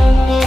Bye.